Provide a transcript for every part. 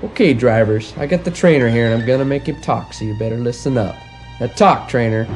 Okay, drivers, I got the trainer here and I'm gonna make him talk, so you better listen up. Now, talk, trainer.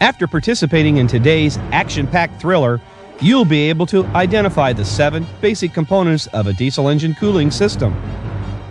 After participating in today's action packed thriller, you'll be able to identify the seven basic components of a diesel engine cooling system.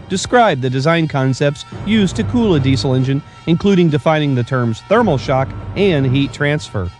Describe the design concepts used to cool a diesel engine, including defining the terms thermal shock and heat transfer.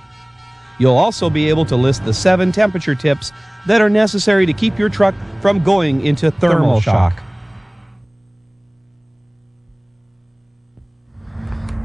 You'll also be able to list the seven temperature tips that are necessary to keep your truck from going into thermal, Thermal shock. shock.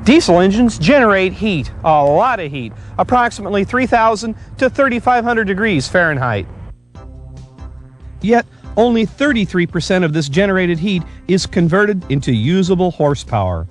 Diesel engines generate heat, a lot of heat, approximately 3,000 to 3,500 degrees Fahrenheit. Yet, only 33% of this generated heat is converted into usable horsepower.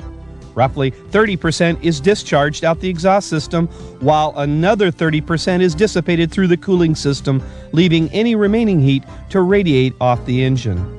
Roughly 30% is discharged out the exhaust system, while another 30% is dissipated through the cooling system, leaving any remaining heat to radiate off the engine.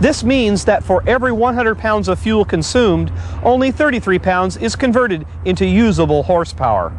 This means that for every 100 pounds of fuel consumed, only 33 pounds is converted into usable horsepower.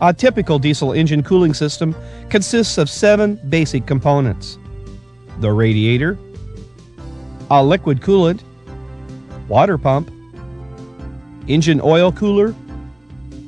A typical diesel engine cooling system consists of seven basic components the radiator, a liquid coolant, water pump, engine oil cooler,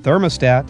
thermostat,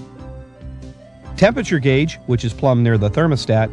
temperature gauge, which is plumbed near the thermostat,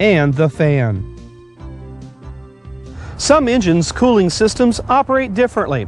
and the fan. Some engines' cooling systems operate differently,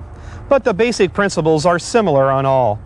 but the basic principles are similar on all.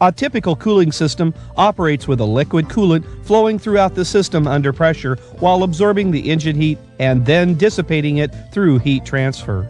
A typical cooling system operates with a liquid coolant flowing throughout the system under pressure while absorbing the engine heat and then dissipating it through heat transfer.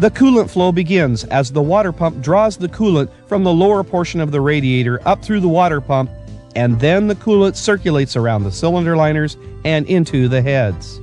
The coolant flow begins as the water pump draws the coolant from the lower portion of the radiator up through the water pump, and then the coolant circulates around the cylinder liners and into the heads.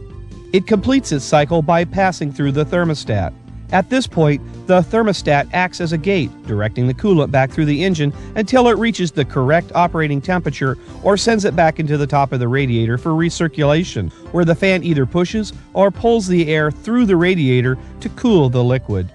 It completes its cycle by passing through the thermostat. At this point, the thermostat acts as a gate, directing the coolant back through the engine until it reaches the correct operating temperature or sends it back into the top of the radiator for recirculation, where the fan either pushes or pulls the air through the radiator to cool the liquid.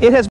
It has